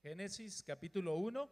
Génesis capítulo 1,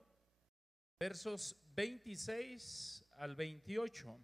versos 26 al 28.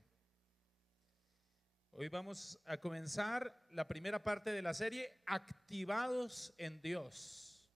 Hoy vamos a comenzar la primera parte de la serie, Activados en Dios.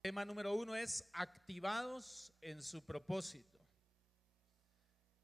tema número uno es Activados en su propósito.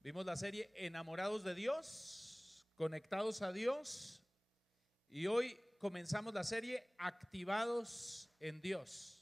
Vimos la serie Enamorados de Dios, Conectados a Dios, y hoy comenzamos la serie Activados en Dios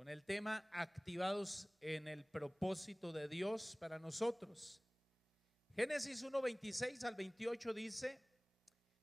con el tema activados en el propósito de Dios para nosotros. Génesis 1, 26 al 28 dice,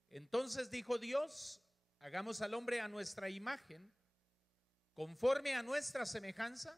entonces dijo Dios, hagamos al hombre a nuestra imagen, conforme a nuestra semejanza,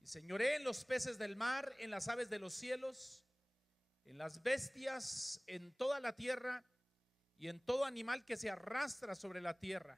y señoré en los peces del mar, en las aves de los cielos, en las bestias, en toda la tierra, y en todo animal que se arrastra sobre la tierra.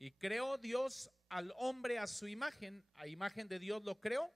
Y creó Dios al hombre a su imagen, a imagen de Dios lo creó,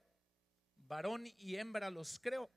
varón y hembra los creó.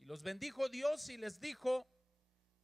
Y los bendijo Dios y les dijo,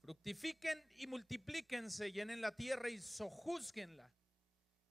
fructifiquen y multiplíquense, llenen la tierra y sojuzguenla.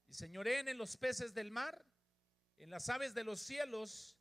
Y señoreen en los peces del mar, en las aves de los cielos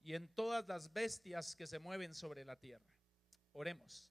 y en todas las bestias que se mueven sobre la tierra. Oremos.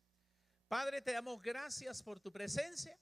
Padre, te damos gracias por tu presencia.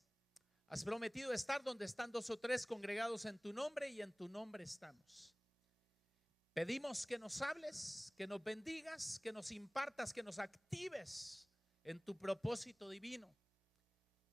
Has prometido estar donde están dos o tres congregados en tu nombre y en tu nombre estamos. Pedimos que nos hables, que nos bendigas, que nos impartas, que nos actives en tu propósito divino.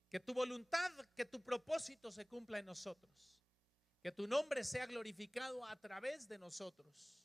Que tu voluntad, que tu propósito se cumpla en nosotros. Que tu nombre sea glorificado a través de nosotros.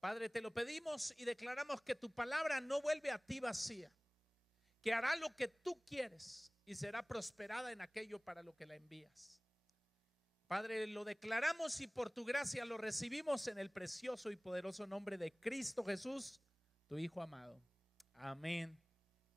Padre, te lo pedimos y declaramos que tu palabra no vuelve a ti vacía. Que hará lo que tú quieres y será prosperada en aquello para lo que la envías. Padre, lo declaramos y por tu gracia lo recibimos en el precioso y poderoso nombre de Cristo Jesús, tu Hijo amado. Amén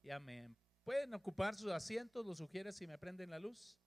y amén. ¿Pueden ocupar sus asientos? ¿Lo sugieres si me prenden la luz?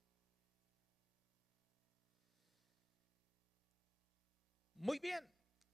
Muy bien,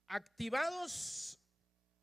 activados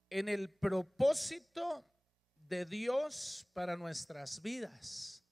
en el propósito de Dios para nuestras vidas.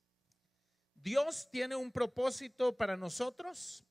Dios tiene un propósito para nosotros.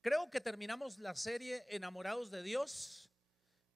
Creo que terminamos la serie Enamorados de Dios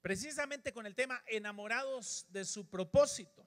precisamente con el tema Enamorados de su propósito.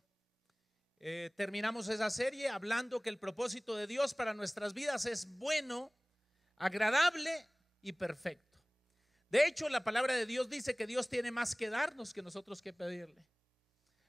Eh, terminamos esa serie hablando que el propósito de Dios para nuestras vidas es bueno, agradable y perfecto. De hecho, la palabra de Dios dice que Dios tiene más que darnos que nosotros que pedirle.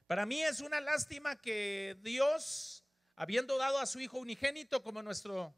Para mí es una lástima que Dios habiendo dado a su Hijo unigénito como nuestro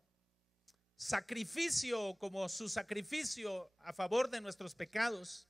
sacrificio, como su sacrificio a favor de nuestros pecados,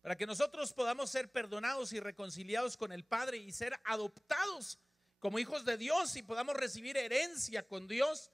para que nosotros podamos ser perdonados y reconciliados con el Padre y ser adoptados como hijos de Dios y podamos recibir herencia con Dios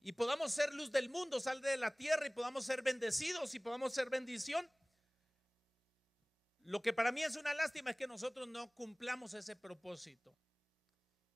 y podamos ser luz del mundo, sal de la tierra y podamos ser bendecidos y podamos ser bendición. Lo que para mí es una lástima es que nosotros no cumplamos ese propósito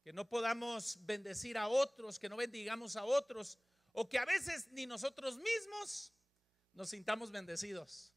que no podamos bendecir a otros, que no bendigamos a otros, o que a veces ni nosotros mismos nos sintamos bendecidos,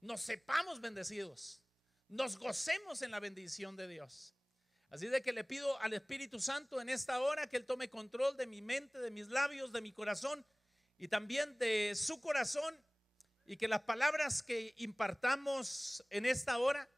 nos sepamos bendecidos, nos gocemos en la bendición de Dios. Así de que le pido al Espíritu Santo en esta hora que Él tome control de mi mente, de mis labios, de mi corazón y también de su corazón y que las palabras que impartamos en esta hora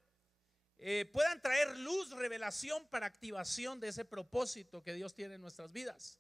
eh, puedan traer luz, revelación para activación de ese propósito que Dios tiene en nuestras vidas.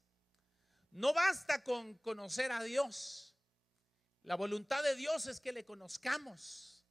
No basta con conocer a Dios. La voluntad de Dios es que le conozcamos,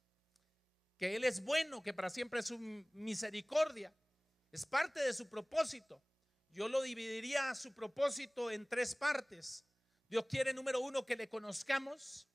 que Él es bueno, que para siempre es su misericordia. Es parte de su propósito. Yo lo dividiría su propósito en tres partes. Dios quiere, número uno, que le conozcamos,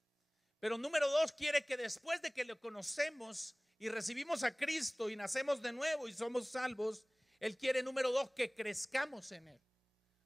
pero número dos, quiere que después de que le conocemos, y recibimos a Cristo y nacemos de nuevo y somos salvos, Él quiere, número dos, que crezcamos en Él.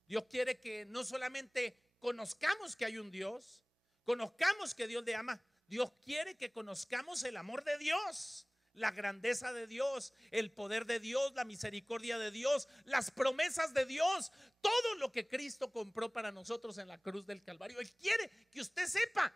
Dios quiere que no solamente conozcamos que hay un Dios, conozcamos que Dios le ama, Dios quiere que conozcamos el amor de Dios, la grandeza de Dios, el poder de Dios, la misericordia de Dios, las promesas de Dios, todo lo que Cristo compró para nosotros en la cruz del Calvario. Él quiere que usted sepa.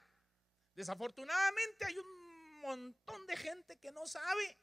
Desafortunadamente hay un montón de gente que no sabe,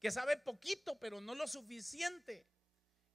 que sabe poquito, pero no lo suficiente.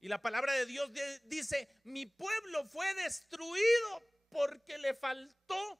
Y la palabra de Dios dice, mi pueblo fue destruido porque le faltó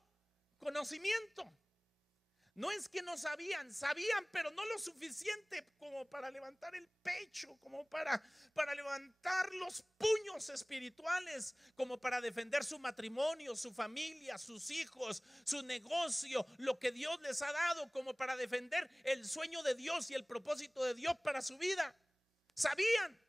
conocimiento. No es que no sabían, sabían, pero no lo suficiente como para levantar el pecho, como para, para levantar los puños espirituales, como para defender su matrimonio, su familia, sus hijos, su negocio, lo que Dios les ha dado, como para defender el sueño de Dios y el propósito de Dios para su vida. Sabían,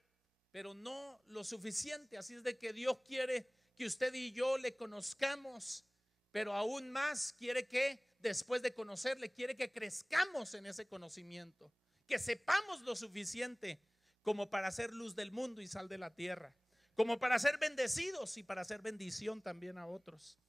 pero no lo suficiente. Así es de que Dios quiere que usted y yo le conozcamos, pero aún más quiere que después de conocerle, quiere que crezcamos en ese conocimiento, que sepamos lo suficiente como para ser luz del mundo y sal de la tierra, como para ser bendecidos y para ser bendición también a otros.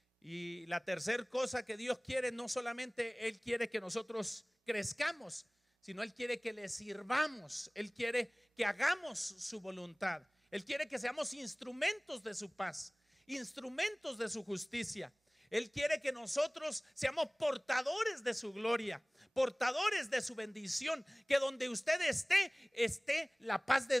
Y la tercera cosa que Dios quiere, no solamente Él quiere que nosotros crezcamos, sino Él quiere que le sirvamos, Él quiere que hagamos su voluntad, Él quiere que seamos instrumentos de su paz, instrumentos de su justicia. Él quiere que nosotros seamos portadores de su gloria, portadores de su bendición, que donde usted esté, esté la paz de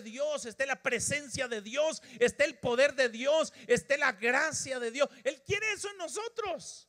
Dios, esté la presencia de Dios, esté el poder de Dios, esté la gracia de Dios. Él quiere eso en nosotros.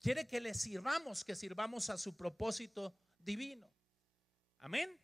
Quiere que le sirvamos, que sirvamos a su propósito divino. Amén.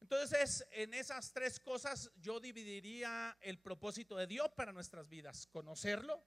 Entonces, en esas tres cosas yo dividiría el propósito de Dios para nuestras vidas. Conocerlo,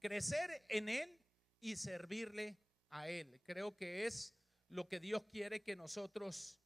crecer en Él y servirle a Él. Creo que es lo que Dios quiere que nosotros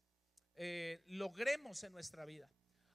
eh, logremos en nuestra vida.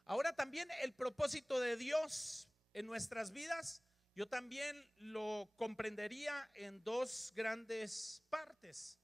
Ahora también el propósito de Dios en nuestras vidas, yo también lo comprendería en dos grandes partes.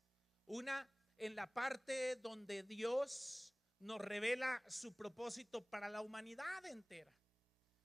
Una en la parte donde Dios nos revela su propósito para la humanidad entera.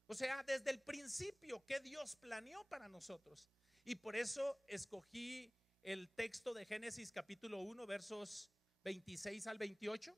O sea, desde el principio que Dios planeó para nosotros. Y por eso escogí el texto de Génesis capítulo 1, versos 26 al 28,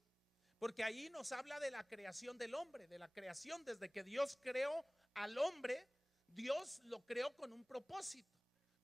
porque ahí nos habla de la creación del hombre, de la creación desde que Dios creó al hombre, Dios lo creó con un propósito.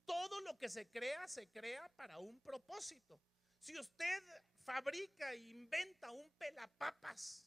Todo lo que se crea se crea para un propósito. Si usted fabrica e inventa un pelapapas,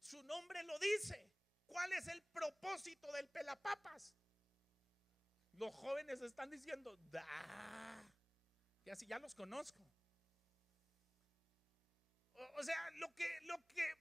su nombre lo dice. ¿Cuál es el propósito del pelapapas? Los jóvenes están diciendo, da, que así ya los conozco. O, sea, lo que, lo que,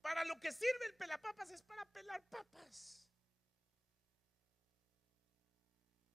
para lo que sirve el pelapapas es para pelar papas.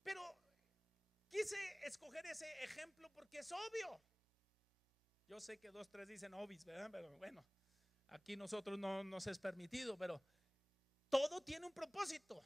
Pero quise escoger ese ejemplo porque es obvio. Yo sé que dos, tres dicen obis, ¿verdad? Pero bueno, Aquí nosotros no nos es permitido, pero todo tiene un propósito.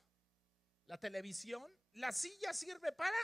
La televisión, la silla sirve para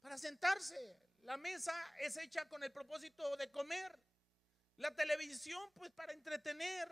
para sentarse. La mesa es hecha con el propósito de comer. La televisión pues para entretener.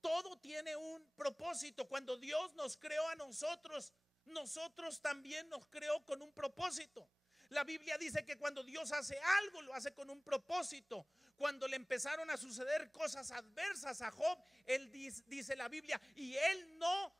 Todo tiene un propósito. Cuando Dios nos creó a nosotros, nosotros también nos creó con un propósito. La Biblia dice que cuando Dios hace algo, lo hace con un propósito. Cuando le empezaron a suceder cosas adversas a Job, él dice, la Biblia, y él no,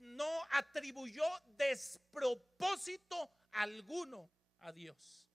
no atribuyó despropósito alguno a Dios.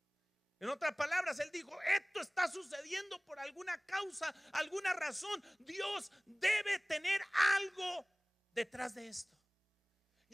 En otras palabras, él dijo, esto está sucediendo por alguna causa, alguna razón. Dios debe tener algo detrás de esto.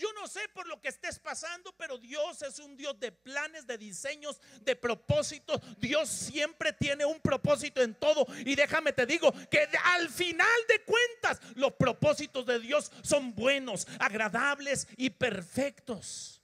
Yo no sé por lo que estés pasando, pero Dios es un Dios de planes, de diseños, de propósitos. Dios siempre tiene un propósito en todo. Y déjame te digo que al final de cuentas los propósitos de Dios son buenos, agradables y perfectos.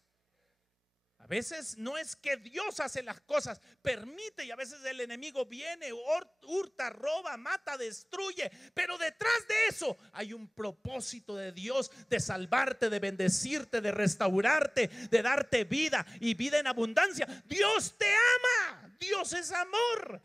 A veces no es que Dios hace las cosas, permite y a veces el enemigo viene, hurta, roba, mata, destruye. Pero detrás de eso hay un propósito de Dios de salvarte, de bendecirte, de restaurarte, de darte vida y vida en abundancia. Dios te ama, Dios es amor.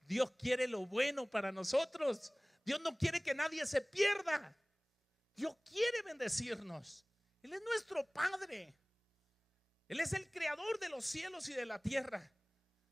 Dios quiere lo bueno para nosotros. Dios no quiere que nadie se pierda. Dios quiere bendecirnos. Él es nuestro Padre. Él es el creador de los cielos y de la tierra.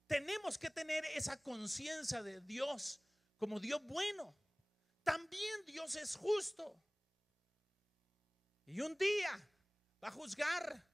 Tenemos que tener esa conciencia de Dios como Dios bueno. También Dios es justo. Y un día va a juzgar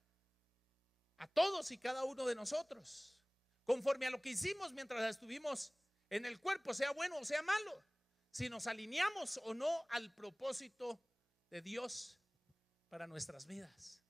a todos y cada uno de nosotros, conforme a lo que hicimos mientras estuvimos en el cuerpo, sea bueno o sea malo, si nos alineamos o no al propósito de Dios para nuestras vidas.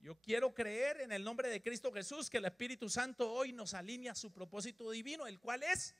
Yo quiero creer en el nombre de Cristo Jesús que el Espíritu Santo hoy nos alinea a su propósito divino, el cual es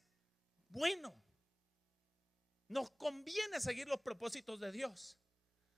bueno. Nos conviene seguir los propósitos de Dios.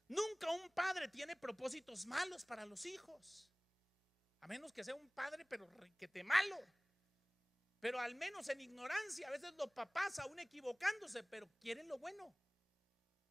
Nunca un padre tiene propósitos malos para los hijos. A menos que sea un padre, pero te malo. Pero al menos en ignorancia, a veces los papás aún equivocándose, pero quieren lo bueno.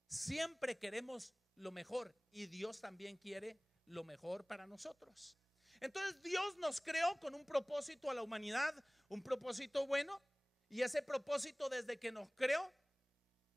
Siempre queremos lo mejor y Dios también quiere lo mejor para nosotros. Entonces Dios nos creó con un propósito a la humanidad, un propósito bueno, y ese propósito desde que nos creó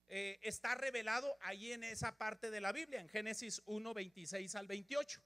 eh, está revelado ahí en esa parte de la Biblia, en Génesis 1, 26 al 28.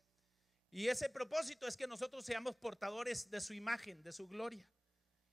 Y ese propósito es que nosotros seamos portadores de su imagen, de su gloria.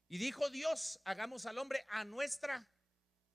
Y dijo Dios, hagamos al hombre a nuestra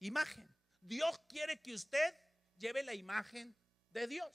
imagen. Dios quiere que usted lleve la imagen de Dios.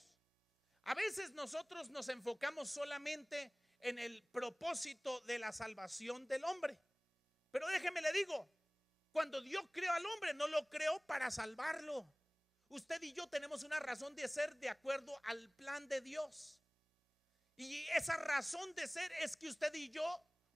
A veces nosotros nos enfocamos solamente en el propósito de la salvación del hombre. Pero déjeme le digo, cuando Dios creó al hombre, no lo creó para salvarlo. Usted y yo tenemos una razón de ser de acuerdo al plan de Dios. Y esa razón de ser es que usted y yo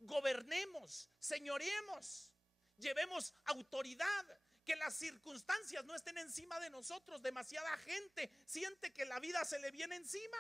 gobernemos, señoremos, llevemos autoridad, que las circunstancias no estén encima de nosotros. Demasiada gente siente que la vida se le viene encima.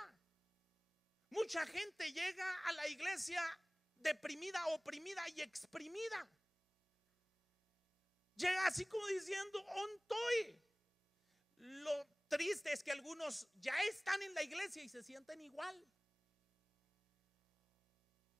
Mucha gente llega a la iglesia deprimida, oprimida y exprimida. Llega así como diciendo, ontoy. Lo triste es que algunos ya están en la iglesia y se sienten igual.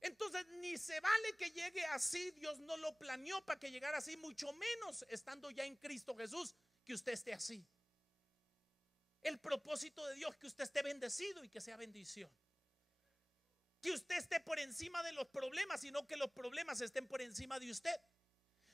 Entonces ni se vale que llegue así, Dios no lo planeó para que llegara así, mucho menos estando ya en Cristo Jesús, que usted esté así. El propósito de Dios que usted esté bendecido y que sea bendición. Que usted esté por encima de los problemas, sino que los problemas estén por encima de usted.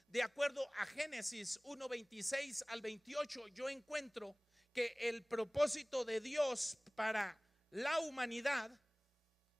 De acuerdo a Génesis 1:26 al 28, yo encuentro que el propósito de Dios para la humanidad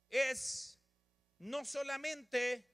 es no solamente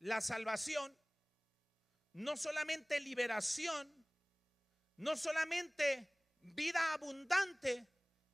la salvación, no solamente liberación, no solamente vida abundante,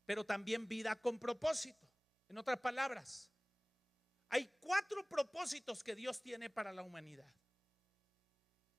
pero también vida con propósito. En otras palabras, hay cuatro propósitos que Dios tiene para la humanidad.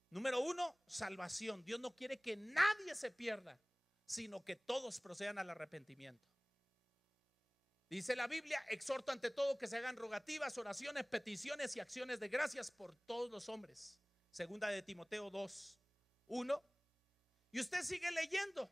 Número uno, salvación. Dios no quiere que nadie se pierda, sino que todos procedan al arrepentimiento. Dice la Biblia, exhorto ante todo que se hagan rogativas, oraciones, peticiones y acciones de gracias por todos los hombres. Segunda de Timoteo 2, 1. Y usted sigue leyendo.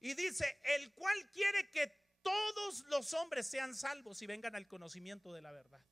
Y dice, el cual quiere que todos los hombres sean salvos y vengan al conocimiento de la verdad.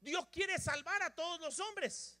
Dios quiere salvar a todos los hombres.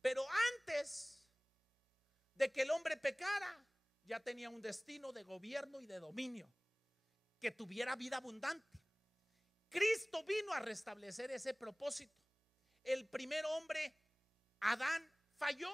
Pero antes de que el hombre pecara, ya tenía un destino de gobierno y de dominio que tuviera vida abundante. Cristo vino a restablecer ese propósito. El primer hombre, Adán, falló.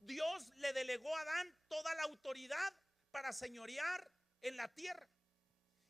Dios le delegó a Adán toda la autoridad para señorear en la tierra.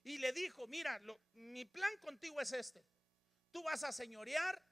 Y le dijo, mira, mi plan contigo es este. Tú vas a señorear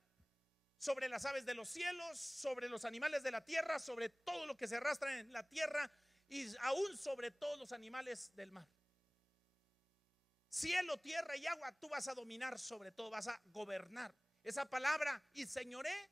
sobre las aves de los cielos, sobre los animales de la tierra, sobre todo lo que se arrastra en la tierra y aún sobre todos los animales del mar. Cielo, tierra y agua, tú vas a dominar sobre todo, vas a gobernar. Esa palabra, y señoré,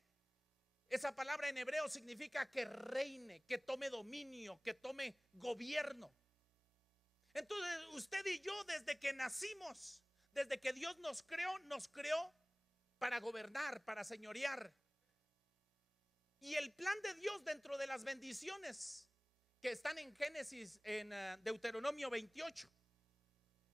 esa palabra en hebreo significa que reine, que tome dominio, que tome gobierno. Entonces, usted y yo, desde que nacimos, desde que Dios nos creó, nos creó para gobernar, para señorear. Y el plan de Dios dentro de las bendiciones que están en Génesis, en eh, Deuteronomio 28,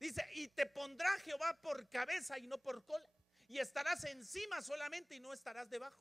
Dice, y te pondrá Jehová por cabeza y no por cola. Y estarás encima solamente y no estarás debajo.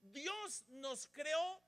Dios nos creó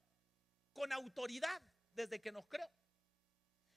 con autoridad desde que nos creó.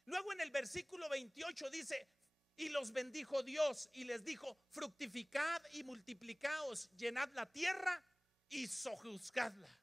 Luego en el versículo 28 dice, y los bendijo Dios y les dijo, fructificad y multiplicaos, llenad la tierra y sojuzgadla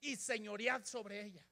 y señoread sobre ella.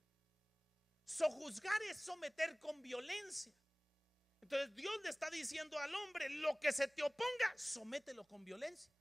Sojuzgar es someter con violencia. Entonces Dios le está diciendo al hombre, lo que se te oponga, somételo con violencia.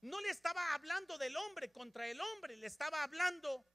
No le estaba hablando del hombre contra el hombre, le estaba hablando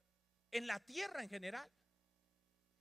en la tierra en general.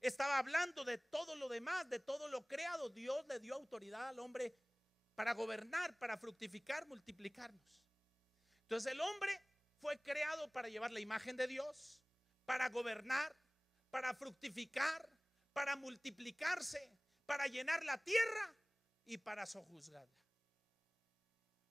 Estaba hablando de todo lo demás, de todo lo creado. Dios le dio autoridad al hombre para gobernar, para fructificar, multiplicarnos. Entonces el hombre fue creado para llevar la imagen de Dios, para gobernar, para fructificar, para multiplicarse, para llenar la tierra y para sojuzgarla.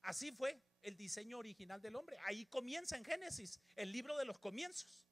Así fue el diseño original del hombre. Ahí comienza en Génesis, el libro de los comienzos.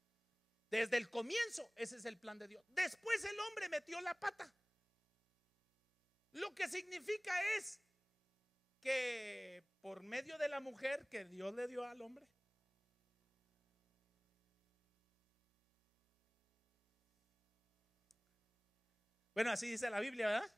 Desde el comienzo, ese es el plan de Dios. Después el hombre metió la pata. Lo que significa es que por medio de la mujer que Dios le dio al hombre, Bueno, así dice la Biblia, ¿verdad?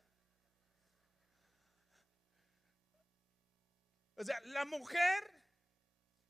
O sea, la mujer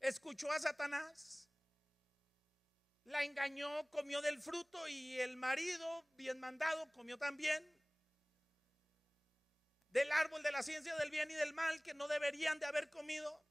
escuchó a Satanás, la engañó, comió del fruto y el marido, bien mandado, comió también del árbol de la ciencia del bien y del mal que no deberían de haber comido.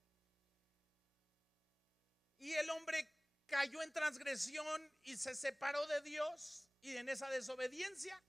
Y el hombre cayó en transgresión y se separó de Dios y en esa desobediencia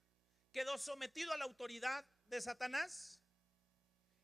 quedó sometido a la autoridad de Satanás.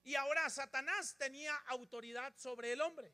Y ahora Satanás tenía autoridad sobre el hombre.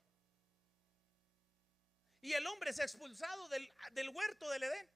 Y el hombre es expulsado del, del huerto del Edén.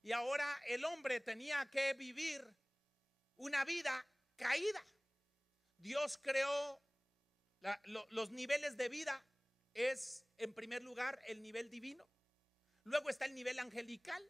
Y ahora el hombre tenía que vivir una vida caída. Dios creó los niveles de vida. Es en primer lugar el nivel divino. Luego está el nivel angelical.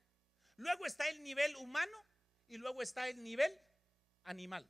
Luego está el nivel humano y luego está el nivel animal.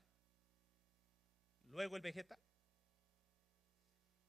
Luego el vegetal.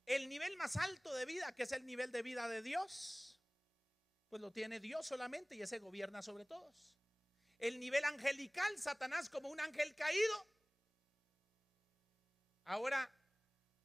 El nivel más alto de vida, que es el nivel de vida de Dios, pues lo tiene Dios solamente y ese gobierna sobre todos. El nivel angelical, Satanás como un ángel caído, ahora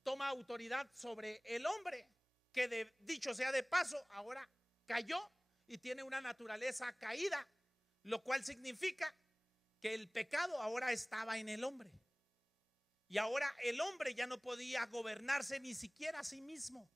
toma autoridad sobre el hombre, que de, dicho sea de paso, ahora cayó y tiene una naturaleza caída, lo cual significa que el pecado ahora estaba en el hombre. Y ahora el hombre ya no podía gobernarse ni siquiera a sí mismo.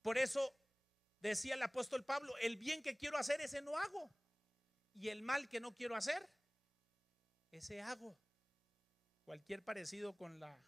Por eso decía el apóstol Pablo, el bien que quiero hacer, ese no hago. Y el mal que no quiero hacer, ese hago. Cualquier parecido con la...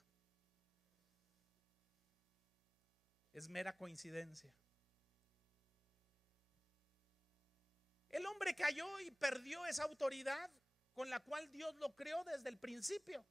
Es mera coincidencia. El hombre cayó y perdió esa autoridad con la cual Dios lo creó desde el principio.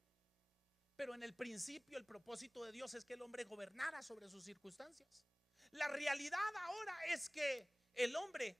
Pero en el principio el propósito de Dios es que el hombre gobernara sobre sus circunstancias. La realidad ahora es que el hombre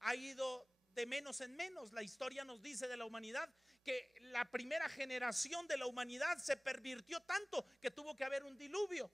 ha ido de menos en menos. La historia nos dice de la humanidad que la primera generación de la humanidad se pervirtió tanto que tuvo que haber un diluvio,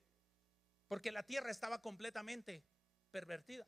porque la tierra estaba completamente pervertida.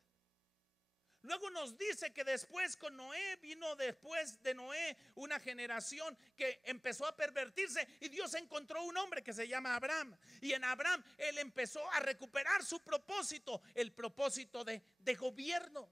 Luego nos dice que después con Noé vino después de Noé una generación que empezó a pervertirse y Dios encontró un hombre que se llama Abraham. Y en Abraham él empezó a recuperar su propósito, el propósito de, gobierno.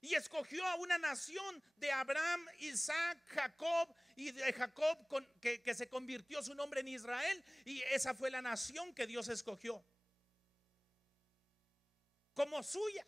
Y escogió a una nación de Abraham, Isaac, Jacob y de Jacob que, que se convirtió su nombre en Israel. Y esa fue la nación que Dios escogió como suya.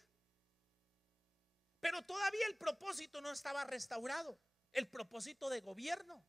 Pero todavía el propósito no estaba restaurado. El propósito de gobierno.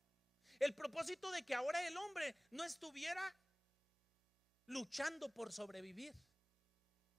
El propósito de que ahora el hombre no estuviera luchando por sobrevivir.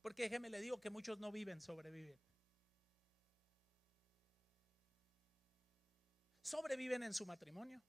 Porque déjeme le digo que muchos no viven sobrevivir. Sobreviven en su matrimonio.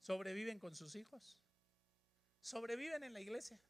Sobreviven con sus hijos. Sobreviven en la iglesia.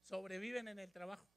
Sobreviven en el trabajo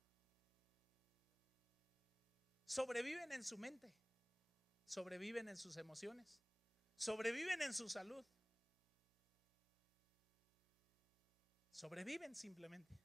sobreviven en su mente, sobreviven en sus emociones, sobreviven en su salud, sobreviven simplemente.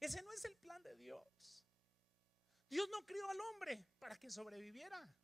Ese no es el plan de Dios. Dios no crió al hombre para que sobreviviera.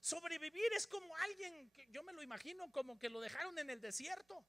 Sobrevivir es como alguien que yo me lo imagino como que lo dejaron en el desierto.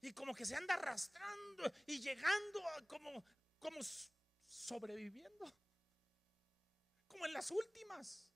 Y como que se anda arrastrando y llegando como, como sobreviviendo como en las últimas.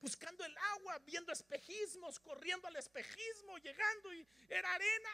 Buscando el agua, viendo espejismos, corriendo al espejismo, llegando y era arena.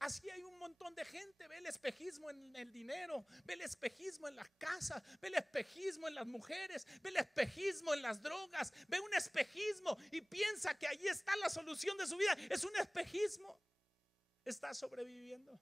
Así hay un montón de gente, ve el espejismo en el dinero, ve el espejismo en las casas, ve el espejismo en las mujeres, ve el espejismo en las drogas, ve un espejismo y piensa que allí conclusión de su vida es un espejismo. Está sobreviviendo.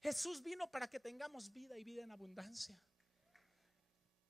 Jesús vino para que tengamos vida y vida en abundancia.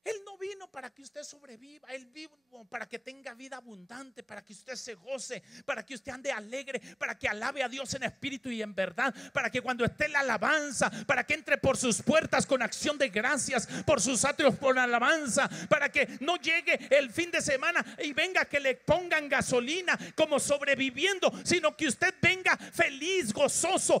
Él no vino para que usted sobreviva, Él vino para que tenga vida abundante, para que usted se goce, para que usted ande alegre, para que alabe a Dios en espíritu y en verdad, para que cuando esté la alabanza, para que entre por sus puertas con acción de gracias, por sus atrios por alabanza, para que no llegue el fin de semana y venga que le pongan gasolina como sobreviviendo, sino que usted venga feliz, gozoso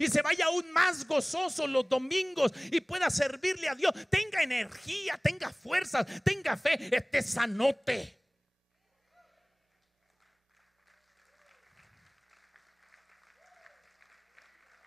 y se vaya aún más gozoso los domingos y pueda servirle a Dios, tenga energía, tenga fuerza tenga fe, esté sanote.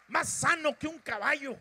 Más sano que un caballo,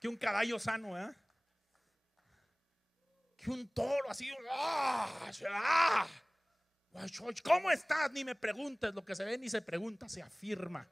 que un caballo sano, ¿eh? Que un toro así. ¡ah! ¡ah! ¿Cómo estás? Ni me preguntes lo que se ve ni se pregunta, se afirma.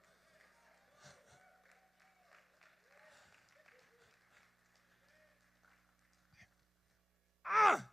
Ah,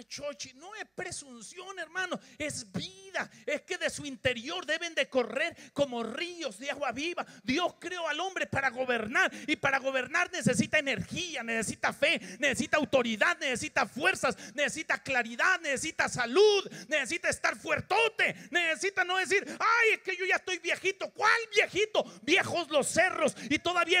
no es presunción, hermano, es vida. Es que de su interior deben de correr como ríos de agua viva. Dios creó al hombre para gobernar y para gobernar necesita energía, necesita fe, necesita autoridad, necesita fuerzas, necesita claridad, necesita salud, necesita estar fuertote, necesita no decir, ay, es que yo ya estoy viejito. ¿Cuál viejito? Viejos los cerros y todavía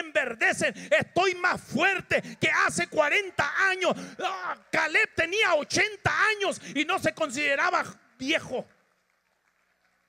enverdecen. Estoy más fuerte que hace 40 años. Ah, Caleb tenía 80 años y no se consideraba viejo.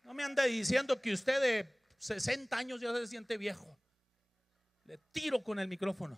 No me anda diciendo que usted de 60 años ya se siente viejo. Le tiro con el micrófono.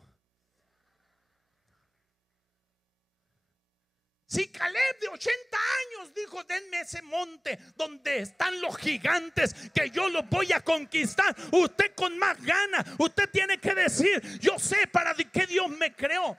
Si Caleb de 80 años dijo, denme ese monte donde están los gigantes, que yo los voy a conquistar, usted con más ganas, usted tiene que decir, yo sé para qué Dios me creó.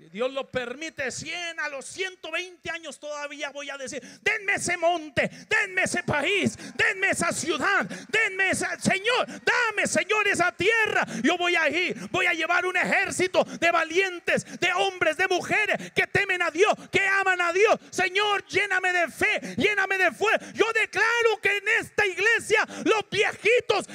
Si Dios lo permite, 100 a los 120 años todavía voy a decir, denme ese monte, denme ese país, denme esa ciudad, denme ese, Señor, dame, Señor, esa tierra. Yo voy a ir, voy a llevar un ejército de valientes, de hombres, de mujeres que temen a Dios, que aman a Dios. Señor, lléname de fe, lléname de fuerza. Yo declaro que en esta iglesia los viejitos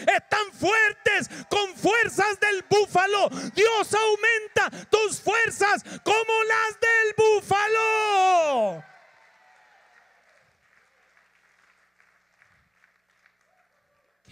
están fuertes, con fuerzas del búfalo. Dios aumenta tus fuerzas como las del búfalo.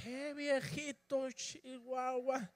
Qué viejito Chihuahua.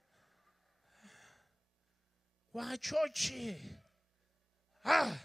Guachochi. Ah.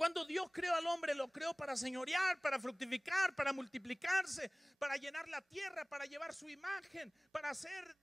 Cuando Dios creó al hombre, lo creó para señorear, para fructificar, para multiplicarse, para llenar la tierra, para llevar su imagen, para hacer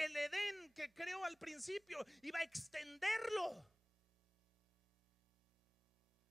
el Edén que creó al principio, iba a extenderlo.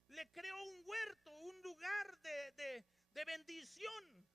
Le creó un huerto, un lugar de, de bendición.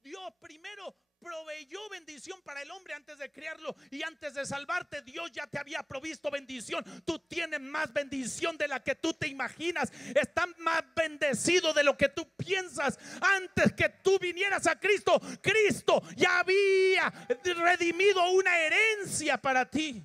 Dios primero proveyó bendición para el hombre antes de crearlo y antes de salvarte Dios ya te había provisto bendición. Tú tienes más bendición de la que tú te imaginas. Estás más bendecido de lo que tú piensas. Antes que tú vinieras a Cristo, Cristo ya había redimido una herencia para ti.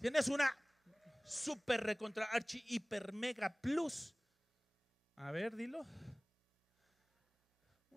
Tienes una super recontra archi hiper mega plus. A ver, dilo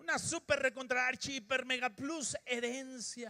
una super recontra archi hiper mega plus herencia.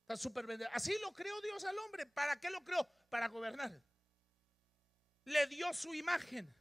Está súper Así lo creó Dios al hombre. ¿Para qué lo creó? Para gobernar. Le dio su imagen.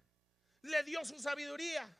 Le dio su sabiduría.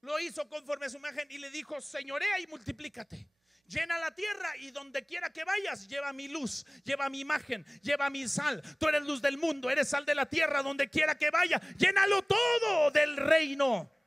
Lo hizo conforme a su imagen y le dijo, señorea y multiplícate. Llena la tierra y donde quiera que vayas, lleva mi luz, lleva mi imagen, lleva mi sal. Tú eres luz del mundo, eres sal de la tierra, donde quiera que vaya. Llénalo todo del reino.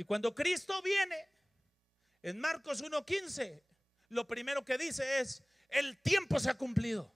Y cuando Cristo viene, en Marcos 1.15, lo primero que dice es, el tiempo se ha cumplido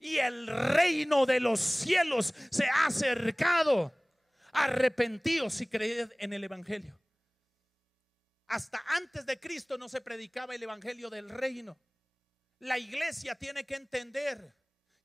y el reino de los cielos se ha acercado. Arrepentidos si creed en el Evangelio. Hasta antes de Cristo no se predicaba el Evangelio del reino. La iglesia tiene que entender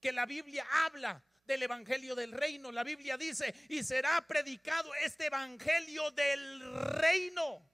que la Biblia habla del Evangelio del Reino. La Biblia dice, y será predicado este Evangelio del Reino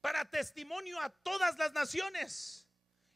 para testimonio a todas las naciones.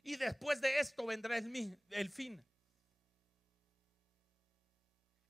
Y después de esto vendrá el, el fin.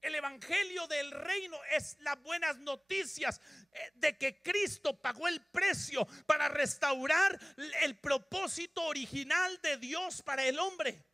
El evangelio del reino es las buenas noticias eh, de que Cristo pagó el precio para restaurar el propósito original de Dios para el hombre.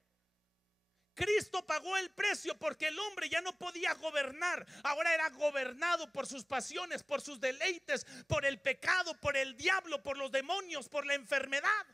Cristo pagó el precio porque el hombre ya no podía gobernar. Ahora era gobernado por sus pasiones, por sus deleites, por el pecado, por el diablo, por los demonios, por la enfermedad.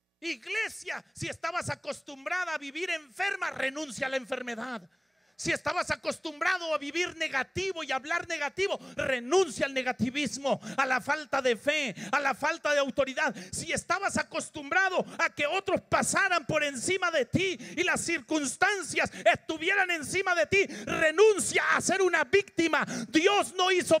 Iglesia, si estabas acostumbrada a vivir enferma, renuncia a la enfermedad. Si estabas acostumbrado a vivir negativo y hablar negativo, renuncia al negativismo, a la falta de fe, a la falta de autoridad. Si estabas acostumbrado a que otros pasaran por encima de ti y las circunstancias estuvieran encima de ti, renuncia a ser una víctima. Dios no hizo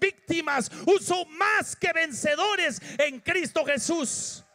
víctimas, usó más que vencedores en Cristo Jesús.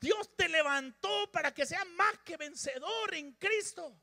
Dios te levantó para que seas más que vencedor en Cristo.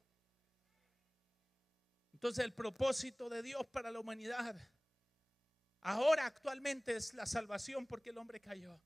Entonces el propósito de Dios para la humanidad ahora actualmente es la salvación porque el hombre cayó.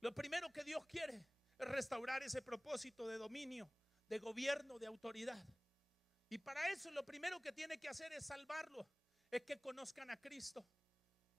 Lo primero que Dios quiere es restaurar ese propósito de dominio, de gobierno, de autoridad. Y para eso lo primero que tiene que hacer es salvarlo, es que conozcan a Cristo.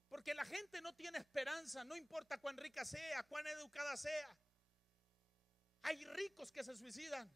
Porque la gente no tiene esperanza, no importa cuán rica sea, cuán educada sea. Hay ricos que se suicidan.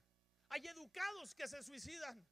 Hay educados que se suicidan.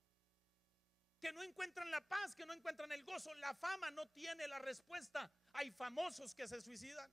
Que no encuentran la paz, que no encuentran el gozo. La fama no tiene la respuesta. Hay famosos que se suicidan.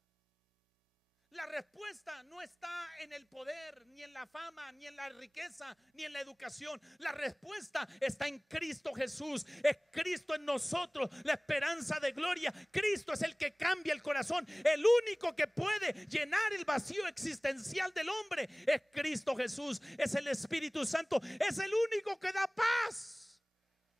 La respuesta no está en el poder, ni en la fama, ni en la riqueza, ni en la educación. La respuesta está en Cristo Jesús. Es Cristo en nosotros, la esperanza de gloria. Cristo es el que cambia el corazón. El único que puede llenar el vacío existencial del hombre es Cristo Jesús. Es el Espíritu Santo. Es el único que da paz.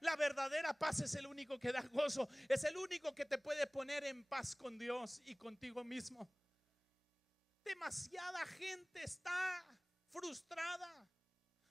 La verdadera paz es el único que da gozo. Es el único que te puede poner en paz con Dios y contigo mismo. Demasiada gente está frustrada,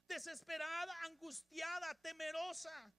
desesperada, angustiada, temerosa.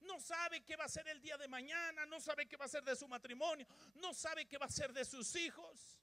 No sabe qué va a ser el día de mañana, no sabe qué va a ser de su matrimonio, no sabe qué va a ser de sus hijos.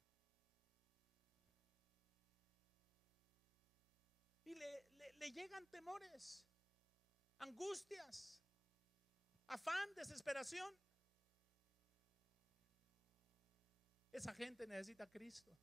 Y le, le llegan temores, angustias, afán, desesperación. Esa gente necesita Cristo.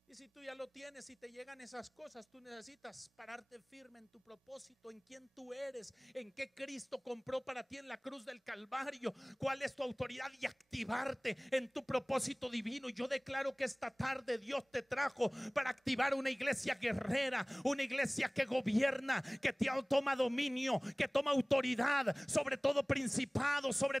Y si tú ya lo tienes y te llegan esas cosas, tú necesitas pararte firme en tu propósito, en quién tú eres, en qué Cristo compró para ti en la cruz del Calvario, cuál es tu autoridad y activarte en tu propósito divino. Yo declaro que esta tarde Dios te trajo para activar una iglesia guerrera, una iglesia que gobierna, que toma dominio, que toma autoridad sobre todo principado, sobre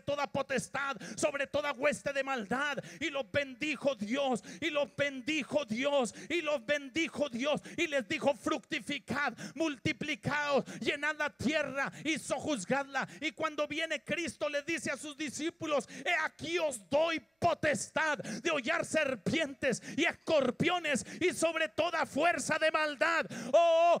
toda potestad, sobre toda hueste de maldad. Y los bendijo Dios, y los bendijo Dios y los bendijo Dios y les dijo fructificad, multiplicaos, llenad la tierra y sojuzgadla. Y cuando viene Cristo le dice a sus discípulos, he aquí os doy potestad de hollar serpientes y escorpiones y sobre toda fuerza de maldad. Oh,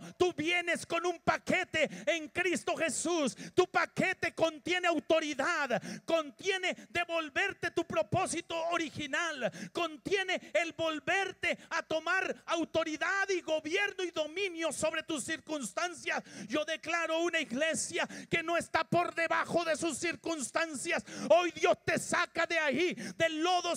tú vienes con un paquete en Cristo Jesús. Tu paquete contiene autoridad, contiene devolverte tu propósito original, contiene el volverte a tomar autoridad y gobierno y dominio sobre tus circunstancias. Yo declaro una iglesia que no está por debajo de sus circunstancias. Hoy Dios te saca de ahí, del lodo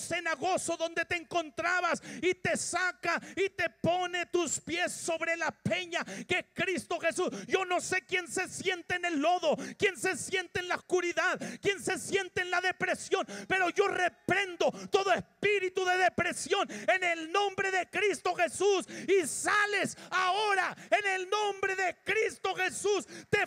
cenagoso donde te encontrabas y te saca y te pone tus pies sobre la peña que Cristo Jesús. Yo no sé quién se siente en el lodo, quién se siente en la oscuridad, quién se siente en la depresión, pero yo reprendo todo espíritu de depresión en el nombre de Cristo Jesús y sales ahora en el nombre de Cristo Jesús. Te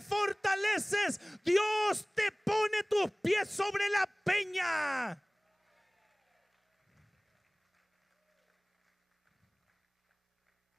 fortaleces. Dios te pone tus pies sobre la peña.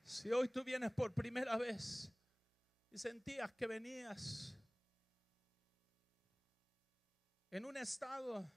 Si hoy tú vienes por primera vez y sentías que venías en un estado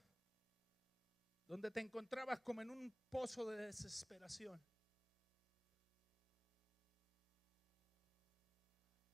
donde te encontrabas como en un pozo de desesperación,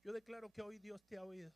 Yo declaro que hoy Dios te ha oído.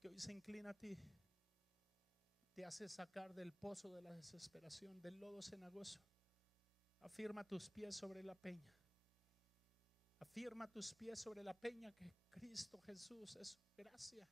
Que hoy se inclina a ti. Te hace sacar del pozo de la desesperación, del lodo cenagoso. Afirma tus pies sobre la peña. Afirma tus pies sobre la peña que Cristo Jesús es gracia.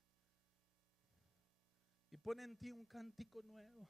Y pone en ti un cántico nuevo.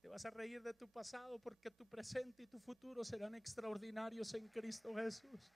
Te vas a reír de tu pasado porque tu presente y tu futuro serán extraordinarios en Cristo Jesús.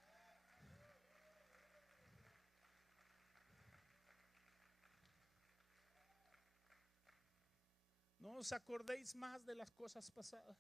No os acordéis más de las cosas pasadas,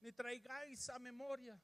ni traigáis a memoria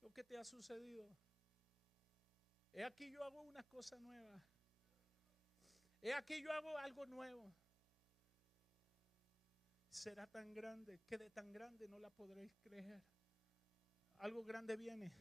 lo que te ha sucedido. He aquí yo hago una cosa nueva. He aquí yo hago algo nuevo. Será tan grande que de tan grande no la podréis creer. Algo grande viene.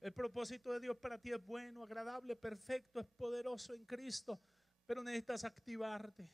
El propósito de Dios para ti es bueno, agradable, perfecto, es poderoso en Cristo, pero necesitas activarte.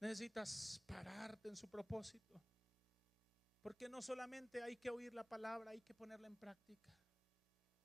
Necesitas pararte en su propósito. Porque no solamente hay que oír la palabra, hay que ponerla en práctica.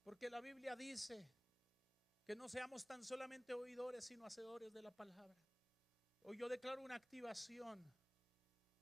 Porque la Biblia dice que no seamos tan solamente oidores, sino hacedores de la palabra. Hoy yo declaro una activación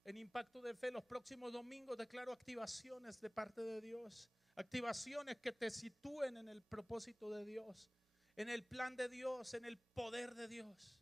en impacto de fe. Los próximos domingos declaro activaciones de parte de Dios. Activaciones que te sitúen en el propósito de Dios, en el plan de Dios, en el poder de Dios.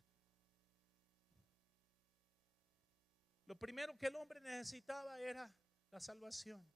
Lo primero que el hombre necesitaba era la salvación.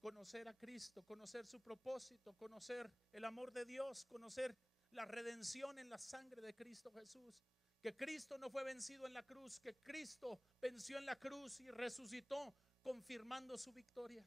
Conocer a Cristo, conocer su propósito, conocer el amor de Dios, conocer la redención en la sangre de Cristo Jesús. Que Cristo no fue vencido en la cruz, que Cristo venció en la cruz y resucitó confirmando su victoria.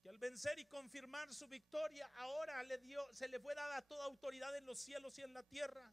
Que al vencer y confirmar su victoria, ahora le dio, se le fue dada toda autoridad en los cielos y en la tierra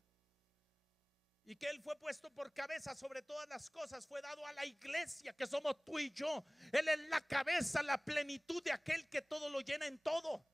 y que Él fue puesto por cabeza sobre todas las cosas, fue dado a la iglesia que somos tú y yo. Él es la cabeza, la plenitud de aquel que todo lo llena en todo.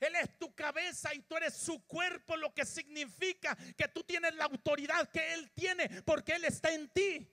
Él es tu cabeza y tú eres su cuerpo, lo que significa que tú tienes la autoridad que Él tiene porque Él está en ti.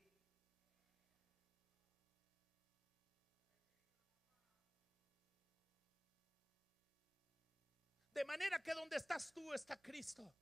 De manera que donde estás tú está Cristo.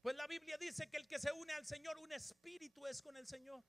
Pues la Biblia dice que el que se une al Señor, un espíritu es con el Señor.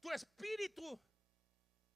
Tu espíritu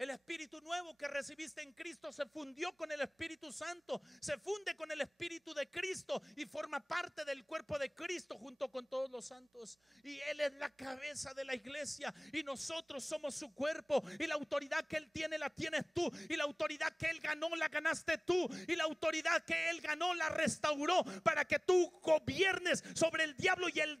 el Espíritu nuevo que recibiste en Cristo se fundió con el Espíritu Santo, se funde con el Espíritu de Cristo y forma parte del cuerpo de Cristo junto con todos los santos. Y Él es la cabeza de la iglesia y nosotros somos su cuerpo y la autoridad que Él tiene la tienes tú y la autoridad que Él ganó la ganaste tú y la autoridad que Él ganó la restauró para que tú gobiernes sobre el diablo y el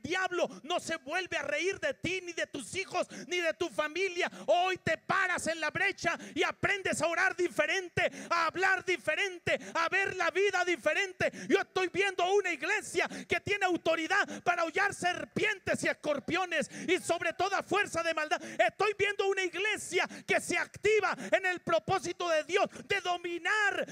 diablo no se vuelve a reír de ti ni de tus hijos ni de tu familia. Hoy te paras en la brecha y aprendes a orar diferente, a hablar diferente, a ver la vida diferente. Yo estoy viendo una iglesia que tiene autoridad para hollar serpientes y escorpiones y sobre toda fuerza de maldad. Estoy viendo una iglesia que se activa en el propósito de Dios de dominar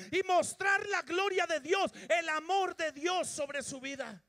y mostrar la gloria de Dios, el amor de Dios sobre su vida.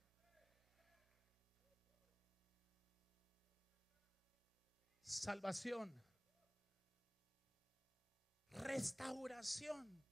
Salvación restauración.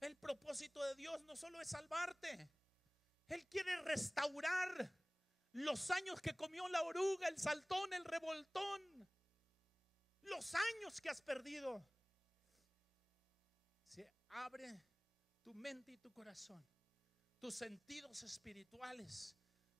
El propósito de Dios no solo es salvarte, Él quiere restaurar los años que comió la oruga, el saltón, el revoltón, los años que has perdido. Se abre tu mente y tu corazón, tus sentidos espirituales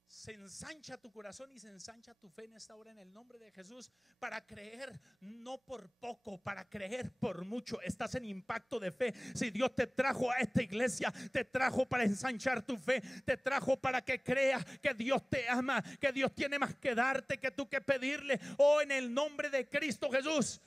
se ensancha tu corazón y se ensancha tu fe en esta hora en el nombre de Jesús para creer no por poco, para creer por mucho. Estás en impacto de fe. Si Dios te trajo a esta iglesia, te trajo para ensanchar tu fe, te trajo para que creas que Dios te ama, que Dios tiene más que darte que tú que pedirle. Oh, en el nombre de Cristo Jesús,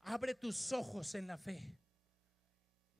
abre tus ojos en la fe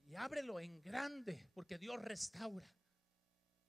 y ábrelo en grande, porque Dios restaura.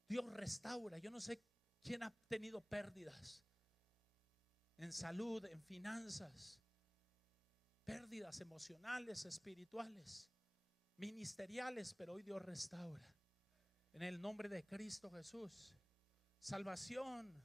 Dios restaura. Yo no sé ¿Quién ha tenido pérdidas? En salud, en finanzas, pérdidas emocionales, espirituales, ministeriales, pero hoy Dios restaura. En el nombre de Cristo Jesús. Salvación,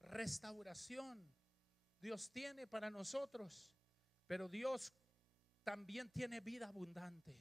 restauración. Dios tiene para nosotros, pero Dios también tiene vida abundante.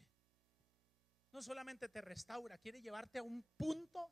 No solamente te restaura, quiere llevarte a un punto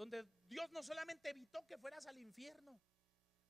donde Dios no solamente evitó que fueras al infierno.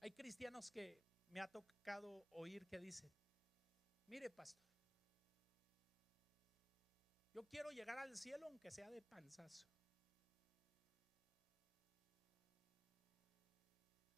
Hay cristianos que me ha tocado oír que dicen, mire pastor, yo quiero llegar al cielo aunque sea de panzazo.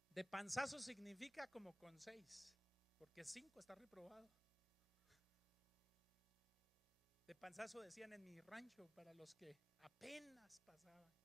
De panzazo significa como con seis, porque cinco está reprobado. De panzazo decían en mi rancho para los que apenas pasaban.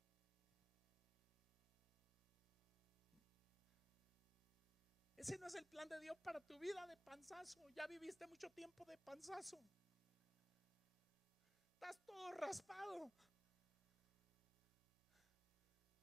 Ese no es el plan de Dios para tu vida de panzazo. Ya viviste mucho tiempo de panzazo. Estás todo raspado.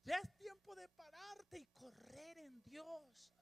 Ya es tiempo de pararte y correr en Dios.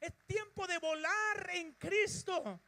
Es tiempo de volar en Cristo.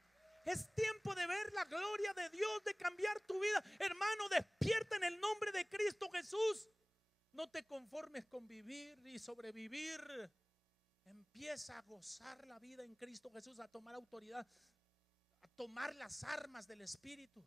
Es tiempo de ver la gloria de Dios, de cambiar tu vida. Hermano, despierta en el nombre de Cristo Jesús. No te conformes con vivir y sobrevivir. Empieza a gozar la vida en Cristo Jesús, a tomar autoridad, a tomar las armas del Espíritu.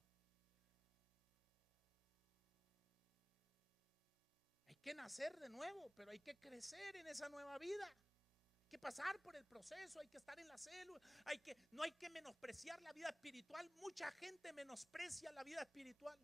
Hay que nacer de nuevo, pero hay que crecer en esa nueva vida. Hay que pasar por el proceso, hay que estar en la célula, hay que no hay que menospreciar la vida espiritual. Mucha gente menosprecia la vida espiritual.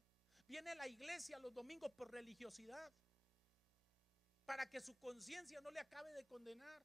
Viene a la iglesia los domingos por religiosidad para que su conciencia no le acabe de condenar.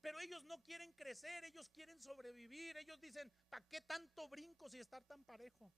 Pero ellos no quieren crecer, ellos quieren sobrevivir. Ellos dicen, ¿para qué tanto brinco si estar tan parejo?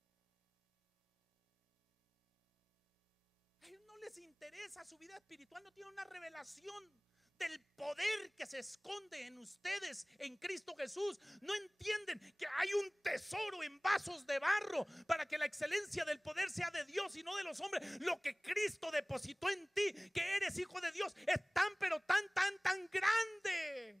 A ellos no les interesa su vida espiritual, no tienen una revelación del poder que se esconde en ustedes en Cristo Jesús. No entienden que hay un tesoro en vasos de barro para que la excelencia del poder sea de Dios y no de los hombres. Lo que Cristo depositó en ti, que eres hijo de Dios, es tan, pero tan, tan, tan grande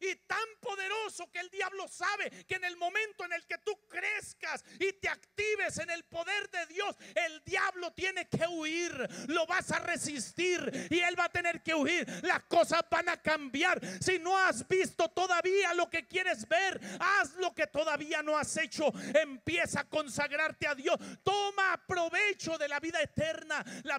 y tan poderoso que el diablo sabe que en el momento en el que tú crezcas y te actives en el poder de Dios, el diablo tiene que huir, lo vas a resistir y él va a tener que huir. Las cosas van a cambiar. Si no has visto todavía lo que quieres ver, haz lo que todavía no has hecho. Empieza a consagrarte a Dios. Toma provecho de la vida eterna. La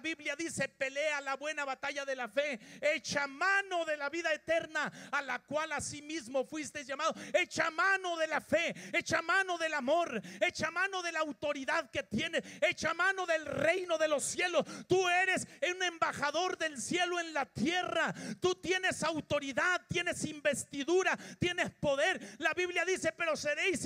Biblia dice, pelea la buena batalla de la fe, echa mano de la vida eterna a la cual has sí mismo fuiste llamado. Echa mano de la fe, echa mano del amor, echa mano de la autoridad que tiene, echa mano del reino de los cielos. Tú eres un embajador del cielo en la tierra. Tú tienes autoridad, tienes investidura, tienes poder. La Biblia dice, pero seréis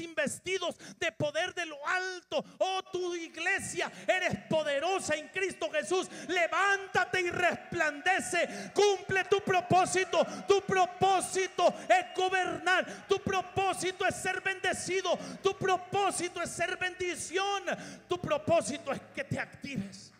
investidos de poder de lo alto. Oh, tu iglesia, eres poderosa en Cristo Jesús. Levántate y resplandece. Cumple tu propósito. Tu propósito es gobernar. Tu propósito es ser bendecido. Tu propósito es ser bendición. Tu propósito es que te actives.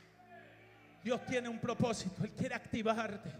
Dios tiene un propósito. Él quiere activarte.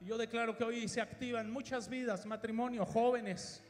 Y yo declaro que hoy se activan muchas vidas, matrimonios, jóvenes,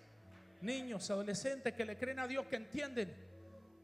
niños, adolescentes que le creen a Dios, que entienden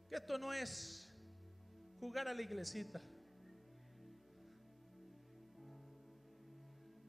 que esto no es jugar a la iglesita.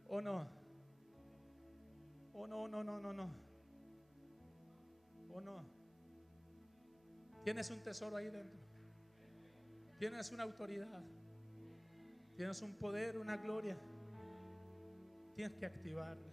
¿O no? Oh, no, no, no, no, no. Oh, no. Tienes un tesoro ahí dentro. Tienes una autoridad. Tienes un poder, una gloria. Tienes que activarla.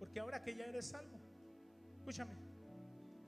Porque ahora que ya eres salvo, escúchame,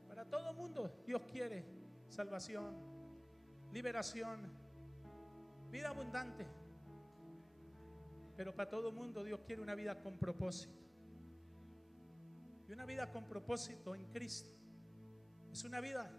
para todo mundo Dios quiere salvación, liberación, vida abundante. Pero para todo mundo Dios quiere una vida con propósito. Y una vida con propósito en Cristo. Es una vida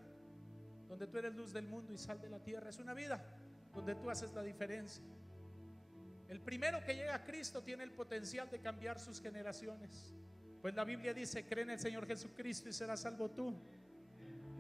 donde tú eres luz del mundo y sal de la tierra. Es una vida donde tú haces la diferencia. El primero que llega a Cristo tiene el potencial de cambiar sus generaciones. Pues la Biblia dice, cree en el Señor Jesucristo y serás salvo tú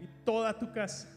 y toda tu casa.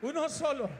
Uno solo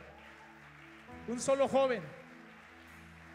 un solo joven,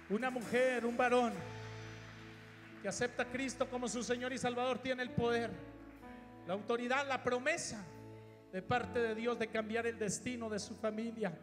una mujer, un varón que acepta a Cristo como su Señor y Salvador tiene el poder, la autoridad, la promesa de parte de Dios de cambiar el destino de su familia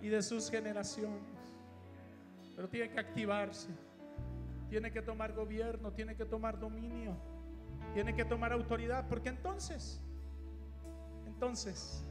y de sus generaciones. Pero tiene que activarse, tiene que tomar gobierno, tiene que tomar dominio. tiene que tomar autoridad, porque entonces, entonces,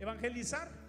evangelizar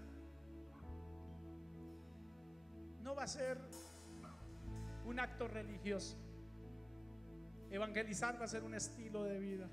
no va a ser un acto religioso. Evangelizar va a ser un estilo de vida.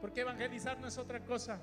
Porque evangelizar no es otra cosa,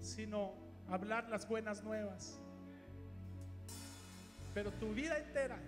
sino hablar las buenas nuevas. Pero tu vida entera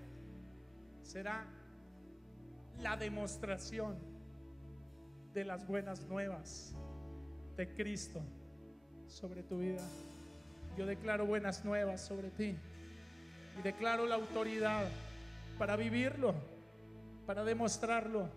será la demostración de las buenas nuevas de Cristo sobre tu vida. Yo declaro buenas nuevas sobre ti y declaro la autoridad para vivirlo, para demostrarlo,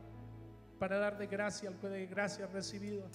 para dar de gracia al que de gracia recibido.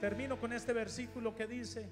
Termino con este versículo que dice,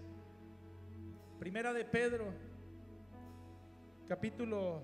Primera de Pedro, capítulo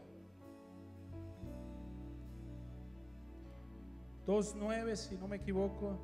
2.9, si no me equivoco.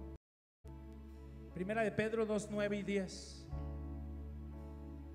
Primera de Pedro 2.9 y 10.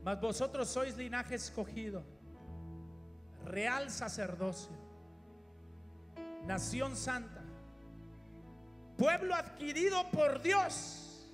Mas vosotros sois linaje escogido, real sacerdocio, nación santa, pueblo adquirido por Dios,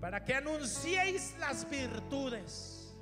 para que anunciéis las virtudes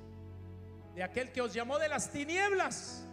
de aquel que os llamó de las tinieblas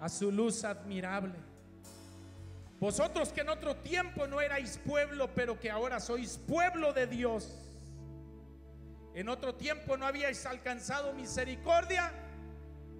a su luz admirable. Vosotros que en otro tiempo no erais pueblo, pero que ahora sois pueblo de Dios. En otro tiempo no habíais alcanzado misericordia,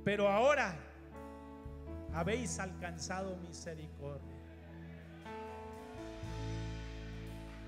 pero ahora habéis alcanzado misericordia.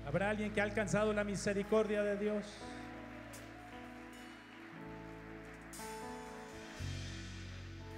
¿Habrá alguien que ha alcanzado la misericordia de Dios?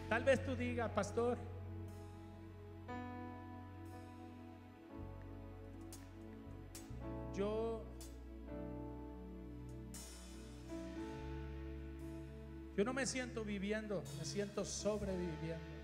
Tal vez tú digas, pastor, yo yo no me siento viviendo, me siento sobreviviendo.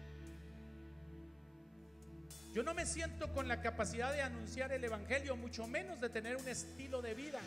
Yo no me siento con la capacidad de anunciar el evangelio, mucho menos de tener un estilo de vida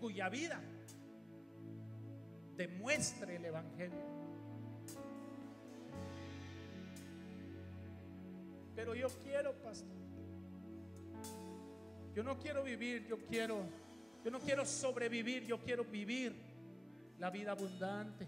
cuya vida demuestre el evangelio. Pero yo quiero, pastor. Yo no quiero vivir, yo quiero, yo no quiero sobrevivir, yo quiero vivir la vida abundante.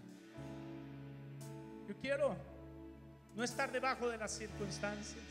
Yo quiero no estar debajo de las circunstancias.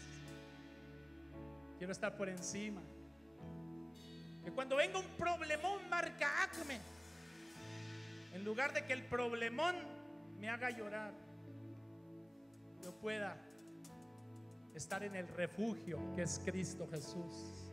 Quiero estar por encima. Que cuando venga un problemón, marca acme. En lugar de que el problemón me haga llorar, yo pueda estar en el refugio que es Cristo Jesús.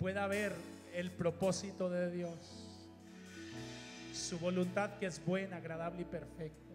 pueda ver el propósito de Dios, su voluntad que es buena, agradable y perfecta.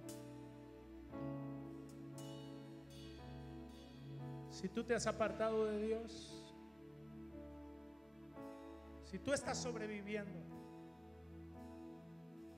Si tú te has apartado de Dios, si tú estás sobreviviendo,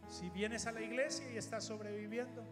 si vienes a la iglesia y estás sobreviviendo,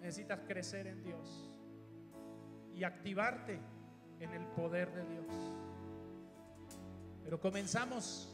necesitas crecer en Dios y activarte en el poder de Dios. Pero comenzamos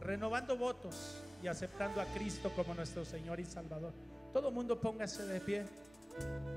renovando votos y aceptando a Cristo como nuestro Señor y Salvador. Todo mundo póngase de pie,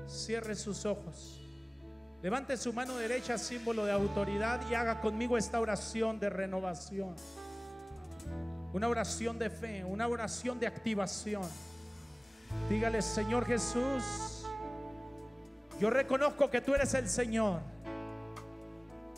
cierre sus ojos, levante su mano derecha, símbolo de autoridad, y haga conmigo esta oración de renovación. Una oración de fe, una oración de activación. Dígale, Señor Jesús, yo reconozco que tú eres el Señor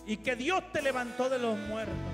y que Dios te levantó de los muertos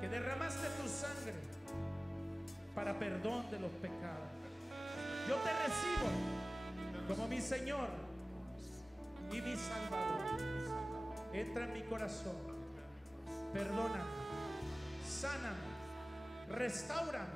que derramaste tu sangre para perdón de los pecados. Yo te recibo como mi Señor y mi Salvador. Entra en mi corazón, perdona, sana, restaura.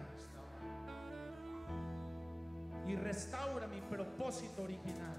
Y restaura mi propósito original.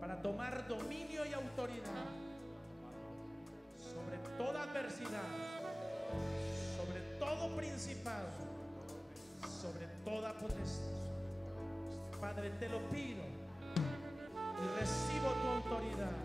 Para tomar dominio y autoridad toda adversidad, sobre todo principado, sobre toda potestad. Padre, te lo pido y recibo tu autoridad,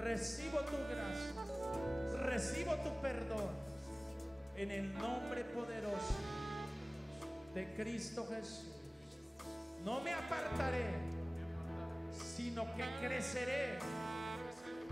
recibo tu gracia, recibo tu perdón en el nombre poderoso de Cristo Jesús. No me apartaré, sino que creceré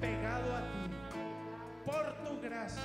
pegado a ti por tu gracia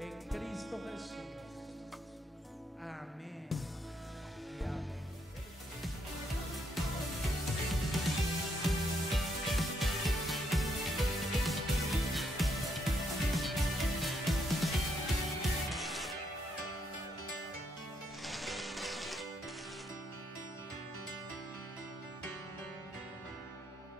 en Cristo Jesús. Amén.